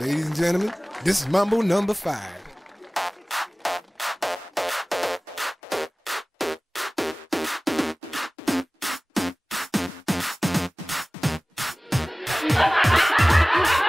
Ladies and gentlemen, this is Mambo number five.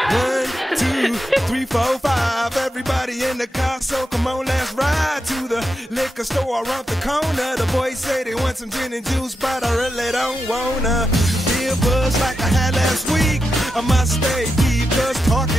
One, two, three, four, five. Everybody in the car, so come on, let's ride to the liquor store around the corner. The boys say they want some gin and juice, but I really don't wanna be a buzz like I had last week. I must stay deep, cause talk is cheap. I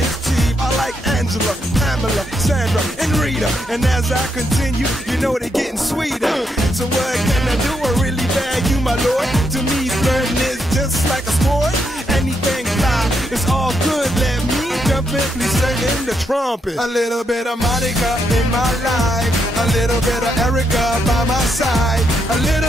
like Angela, Pamela, Sandra, and Rita. And as I continue, you know they're getting sweeter. So what can I do? I really you, my lord. To me, flirting is just like a sport. Anything fly, it's all good. Let me jump in, please sing in the trumpet. A little bit of Monica in my life, a little bit of Erica by my side, a little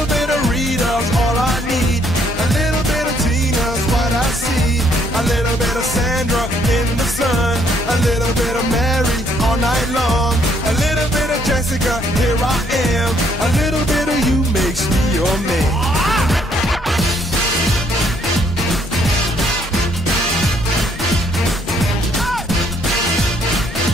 little bit of you makes me your man.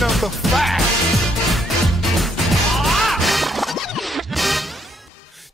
Number five.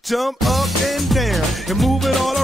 Jump up and down and move it all.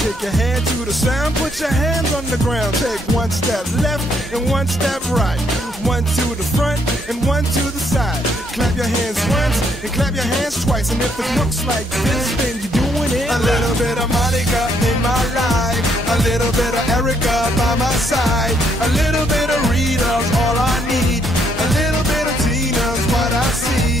Shake your hand to the sound, put your hands on the ground. Take one step left and one step right. One to the front and one to the side. Clap your hands once and clap your hands twice. And if it looks like this, then you're doing it. A little bit of Monica in my life. A little bit of Erica by my side. A little bit of Rita's all I need. A little bit of Tina's what I see.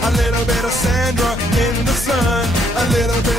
A little bit of Sandra in the sun. A little bit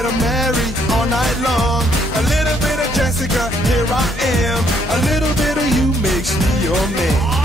A little bit of you makes me your man.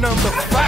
Number five.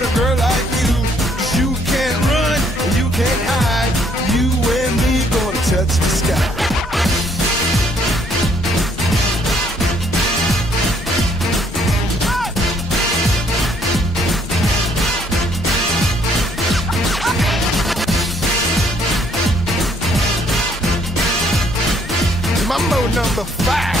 number five.